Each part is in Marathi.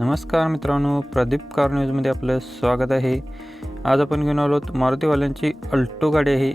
नमस्कार मित्रांनो प्रदीप कार न्यूजमध्ये आपलं स्वागत आहे. आज आपण घेऊन आलो आहोत मारुतीवाल्यांची अल्टो गाडी आहे.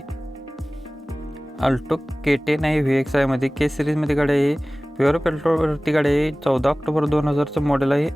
अल्टो के टेन आहे व्ही एक्स आयमध्ये के सिरीजमध्ये गाडी आहे. प्युअर पेट्रोलवरती गाडी आहे. चौदा ऑक्टोबर दोन हजारचं मॉडेल आहे.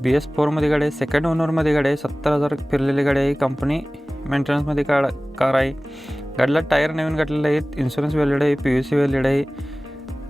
बी एस फोरमध्ये गाडी आहे. सेकंड ओनरमध्ये गाडी आहे. सत्तर हजार फिरलेली गाडी आहे. कंपनी मेंटेनन्समध्ये का कार आहे. गाडीला टायर नवीन काढलेले आहेत इन्शुरन्स व्हॅलिड आहे. पी यू सी व्हॅलिड आहे.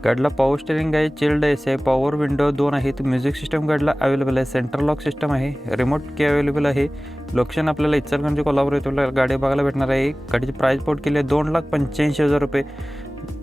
गाडीला पॉवर स्टेरिंग आहे चिल्ड एस आहे पॉवर विंडो दोन आहेत म्युझिक सिस्टम गाडीला अवेलेबल आहे सेंट्रल लॉक सिस्टम आहे रिमोट की अवेलेबल आहे. लोकेशन आपल्याला इचलकरंजी कोल्हापूर येतो गाडी बघायला भेटणार आहे. गाडीची प्राईस पोट केली आहे दोन लाख पंच्याऐंशी हजार रुपये.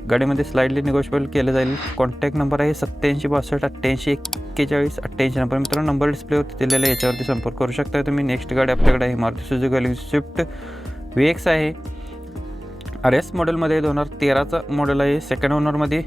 गाडीमध्ये स्लाइडली निगोशिएबल केलं जाईल. कॉन्टॅक्ट नंबर आहे सत्त्याऐंशी बासष्ट अठ्ठ्याऐंशी एक्केचाळीस अठ्ठ्याऐंशी नंबर. मित्रांनो नंबर डिस्प्लेवरती दिलेला आहे याच्यावरती संपर्क करू शकता तुम्ही. नेक्स्ट गाडी आपल्याकडे आहे Maruti Suzuki Swift V X आहे. आर एस मॉडेलमध्ये दोन हजार तेराचं मॉडेल आहे सेकंड ओनरमध्ये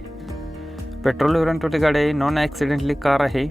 पेट्रोल छोटी गाडी आहे. नॉन ॲक्सिडेंटली कार आहे.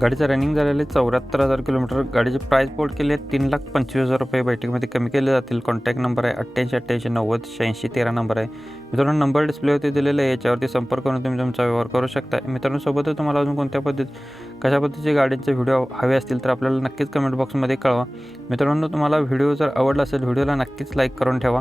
गाडीचं रनिंग झालेलं आहे. चौऱ्याहत्तर हजार किलोमीटर गाडीचे प्राईस पोर्ट केले तीन लाख पंचवीस हजार रुपये बैठकीमध्ये कमी केले जातील. कॉन्टॅक्ट नंबर आहे अठ्ठ्याऐंशी अठ्ठ्याऐंशी नव्वद शहाऐंशी तेरा नंबर आहे. मित्रांनो नंबर डिस्प्लेवरती दिलेला आहे याच्यावरती संपर्क करून तुम्ही तुमचा व्यवहार करू शकता. मित्रांनो सोबतच तुम्हाला अजून कोणत्या पद्धती कशा पद्धतीचे गाड्यांचे व्हिडिओ हवे असतील तर आपल्याला नक्कीच कमेंट बॉक्समध्ये कळवा. मित्रांनो तुम्हाला व्हिडिओ जर आवडला असेल व्हिडिओला नक्कीच लाईक करून ठेवा.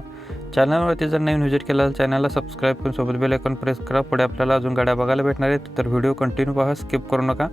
चॅनलवरती जर नवीन व्हिजिट केला असेल चॅनलला सबस्क्राईब करून सोबत बेल आयकॉन प्रेस करा. पुढे आपल्याला अजून गाड्या बघायला भेटणार आहेत तर व्हिडिओ कंटिन्यू पहा स्किप करू नका.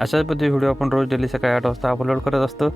अशाच पद्धती व्हिडिओ आपण रोज डेली सकाळी आठ वाजता अपलोड करत असतो.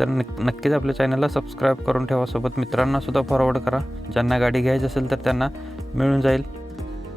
तर नक् नक्कीच आपल्या चॅनलला सबस्क्राईब करून ठेवा. सोबत मित्रांना सुद्धा फॉरवर्ड करा. ज्यांना गाडी घ्यायची असेल तर त्यांना मिळून जाईल.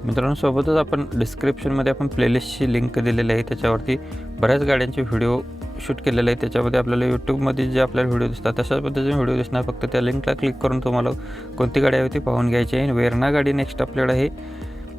मित्रांनो सोबतच आपण डिस्क्रिप्शनमध्ये आपण प्लेलिस्टची लिंक दिलेली आहे. त्याच्यावरती बऱ्याच गाड्यांचे व्हिडिओ शूट केलेले आहे त्याच्यामध्ये आपल्याला यूट्यूबमध्ये जे आपल्याला व्हिडिओ दिसतात तशाच पद्धतीचे व्हिडिओ दिसणार. फक्त त्या लिंकला क्लिक करून तुम्हाला कोणती गाडी आहे ती पाहून घ्यायची आहे. वेरणा गाडी नेक्स्ट आपल्याकडे आहे.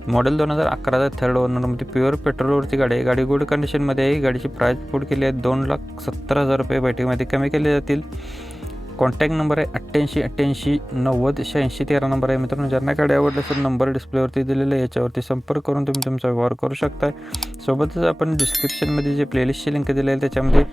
मॉडेल दोन हजार अकराचा थर्ड ओनरमध्ये प्युअर पेट्रोलवरती गाडी आहे. गाडी गुड कंडिशनमध्ये आहे. गाडीची प्राईस पुढ केली आहे दोन लाख सत्तर हजार रुपये. बैठकीमध्ये कमी केले जातील. कॉन्टॅक्ट नंबर आहे अठ्ठ्याऐंशी अठ्ठ्याऐंशी नव्वद शहाऐंशी तेरा नंबर आहे. मित्रांनो ज्यांना गाडी आवडली असेल नंबर डिस्प्लेवरती दिलेला आहे याच्यावरती संपर्क करून तुम्ही तुमचा व्यवहार करू शकता सोबतच आपण डिस्क्रिप्शनमध्ये जे प्लेलिस्टची लिंक दिलेली आहे त्याच्यामध्ये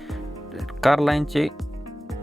कार लाईनचे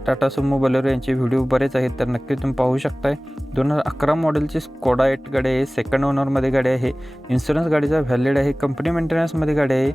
टाटा सुमो बलेरो यांचे व्हिडिओ बरेच आहेत तर नक्की तुम्ही पाहू शकताय. दोन हजार अकरा मॉडेलची स्कोडा एट गाडी आहे सेकंड ओनरमध्ये गाडी आहे. इन्शुरन्स गाडीचा व्हॅलिड आहे कंपनी मेंटेनन्समध्ये गाडी आहे.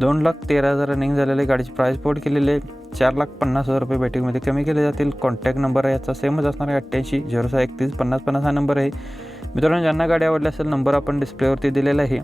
दोन लाख तेरा हजार रनिंग झालेले गाडीची प्राईस पोर्ट केलेली आहे. चार लाख पन्नास हजार रुपये बॅटिंगमध्ये कमी केले जातील. कॉन्टॅक्ट नंबर आहे याचा सेमच असणार आहे अठ्ठ्याऐंशी झिरो सहा एकतीस पन्नास पन्नास हा नंबर आहे. मित्रांनो ज्यांना गाडी आवडली असेल नंबर आपण डिस्प्लेवरती दिलेला आहे.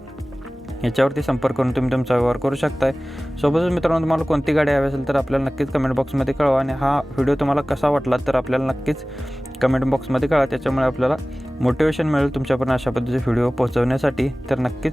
याच्यावरती संपर्क करून तुम्ही तुमचा व्यवहार करू शकताय. सोबतच मित्रांनो तुम्हाला कोणती गाडी हवी असेल तर आपल्याला नक्कीच कमेंट बॉक्समध्ये कळवा. आणि हा व्हिडिओ तुम्हाला कसा वाटला तर आपल्याला नक्कीच कमेंट बॉक्समध्ये कळा त्याच्यामुळे आपल्याला मोटिवेशन मिळेल तुमच्यापर्यंत अशा पद्धतीचे व्हिडिओ पोहोचवण्यासाठी. तर नक्कीच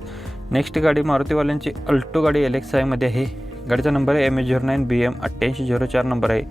नेक्स्ट गाडी मारुतीवाल्यांची अल्टो गाडी एल एक्स आयमध्ये आहे. गाडीचा नंबर आहे M H zero nine B M अठ्ठ्याऐंशी झिरो चार नंबर आहे.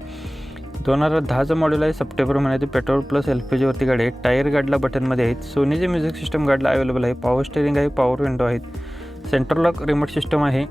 दोन हजार दहाचं मॉडेल आहे. सप्टेंबर महिन्यात पेट्रोल प्लस एल पी जीवरती गाडी आहे. टायर गाडीला बटनमध्ये आहेत सोनीचे म्युझिक सिस्टम गाडीला अवेलेबल आहे. पॉवर स्टेरिंग आहे. पॉवर विंडो आहेत सेंट्रल लॉक रिमोट सिस्टम आहे.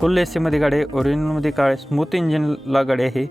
फुल ए सीमध्ये गाडी आहे. ओरिजिनलमध्ये काळ स्मूथ इंजिनला गाडी आहे.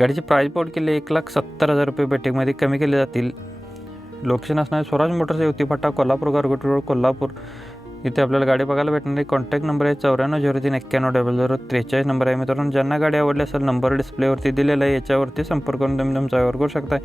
गाडीची प्राईज पोर्ट केली एक लाख सत्तर हजार रुपये बेटिंगमध्ये कमी केले जातील. लोकेशन असणार स्वराज मोटर्स युती फाटा कोल्हापूर गारगोटी रोड कोल्हापूर. इथे आपल्याला गाडी बघायला भेटणार आहे. कॉन्टॅक्ट नंबर आहे चौऱ्याण्णव झिरो तीन एक्क्याण्णव डबल झिरो त्रेचाळीस नंबर आहे. मित्रांनो ज्यांना गाडी आवडली असेल नंबर डिस्प्लेवरती दिलेला आहे. याच्यावरती संपर्क करून तुम्ही तुमचा व्यवहार करू शकता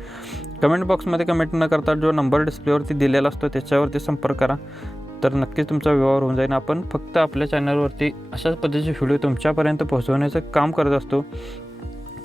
कमेंट बॉक्समध्ये कमेंट न करता जो नंबर डिस्प्लेवरती दिलेला असतो त्याच्यावरती संपर्क करा. तर नक्कीच तुमचा व्यवहार होऊन जाईल. आपण फक्त आपल्या चॅनलवरती अशाच पद्धतीचे व्हिडिओ तुमच्यापर्यंत पोहोचवण्याचं काम करत असतो.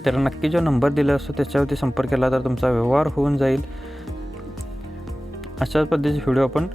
तर नक्की जो नंबर दिला असतो त्याच्यावरती संपर्क केला तर तुमचा व्यवहार होऊन जाईल. अशाच पद्धतीचे व्हिडिओ आपण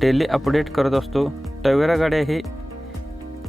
डेली अपडेट करत असतो. टवेरा गाडी आहे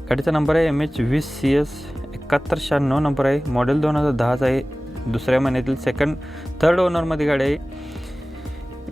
गाडीचा नंबर आहे एम एच वीस सी एस एकाहत्तर शहाण्णव नंबर आहे. मॉडेल दोन हजार दहाचा आहे. दुसऱ्या महिन्यातील सेकंड थर्ड ओनरमध्ये गाडी आहे.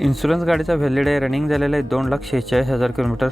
इन्शुरन्स गाडीचा व्हॅलिड आहे. रनिंग झालेला आहे दोन लाख शेहेचाळीस हजार किलोमीटर.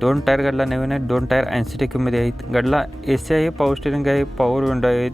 दोन टायर गाडीला नवीन आहेत दोन टायर ऐंशी टक्केमध्ये आहेत. गाडीला ए सी आहे पॉवर स्टेरिंग आहे पॉवर विंडो आहेत.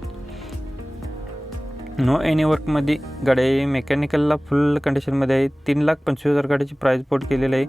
नो एनी वर्कमध्ये गाडी मेकॅनिकलला फुल कंडिशनमध्ये आहे. तीन लाख पंचवीस हजार गाडीची प्राईस पोर्ट केलेली आहे.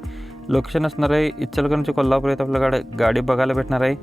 लोकेशन असणार आहे इचलकरंजी कोल्हापूर येथे आपल्या गाडी गाडी बघायला भेटणार आहे.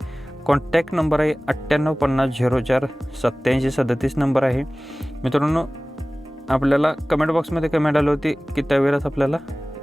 कॉन्टॅक्ट नंबर आहे अठ्ठ्याण्णव पन्नास झिरो चार सत्त्याऐंशी सदतीस नंबर आहे. मित्रांनो आपल्याला कमेंट बॉक्समध्ये कमेंट आली होती की त्यावेळेस आपल्याला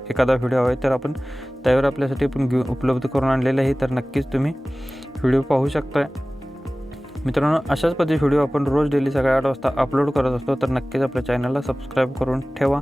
एखादा व्हिडिओ हवा आहे तर आपण त्यावर आपल्यासाठी पण घेऊ उपलब्ध करून आणलेला आहे. तर नक्कीच तुम्ही व्हिडिओ पाहू शकता मित्रांनो अशाच पद्धती व्हिडिओ आपण रोज डेली सकाळी आठ वाजता अपलोड करत असतो तर नक्कीच आपल्या चॅनलला सबस्क्राईब करून ठेवा.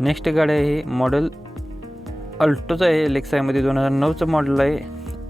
नेक्स्ट गाडी आहे मॉडेल अल्टोचं आहे लेक्सायमध्ये दोन हजार नऊचं मॉडेल आहे.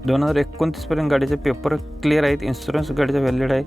दोन हजार एकोणतीसपर्यंत गाडीचे पेपर क्लिअर आहेत इन्शुरन्स गाडीचा व्हॅलिड आहे.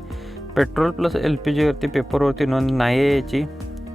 पेट्रोल प्लस एल पी जीवरती पेपरवरती नोंद नाही आहे याची.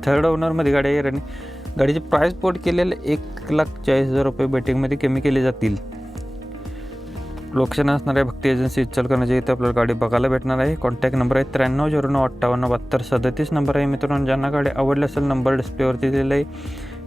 थर्ड ओनरमध्ये गाडी आहे आणि गाडीची प्राईस पोट केलेलं एक लाख चाळीस हजार रुपये बेटिंगमध्ये कमी केले जातील. लोकेशन असणाऱ्या भक्ती एजन्सी करण्याची इथे आपल्याला गाडी बघायला भेटणार आहे. कॉन्टॅक्ट नंबर आहे त्र्याण्णव झिरो नऊ अठ्ठावन्न बहात्तर सदतीस नंबर आहे मित्रांनो. ज्यांना गाडी आवडली असेल नंबर डिस्प्लेवरती दिलेला आहे.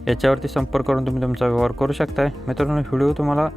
याच्यावरती संपर्क करून तुम्ही तुमचा व्यवहार करू शकताय. मित्रांनो व्हिडिओ तुम्हाला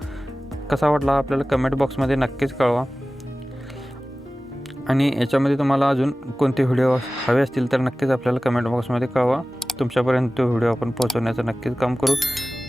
कसा वाटला आपल्याला कमेंट बॉक्समध्ये नक्कीच कळवा. आणि याच्यामध्ये तुम्हाला अजून कोणते व्हिडिओ हवे असतील तर नक्कीच आपल्याला कमेंट बॉक्समध्ये कळवा. तुमच्यापर्यंत तो व्हिडिओ आपण पोहोचवण्याचं नक्कीच काम करू.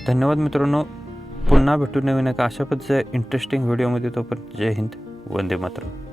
धन्यवाद मित्रांनो. पुन्हा भेटू नवीन एका अशा पद्धतीच्या इंटरेस्टिंग व्हिडिओमध्ये तोपर्यंत जय हिंद वंदे मातरम.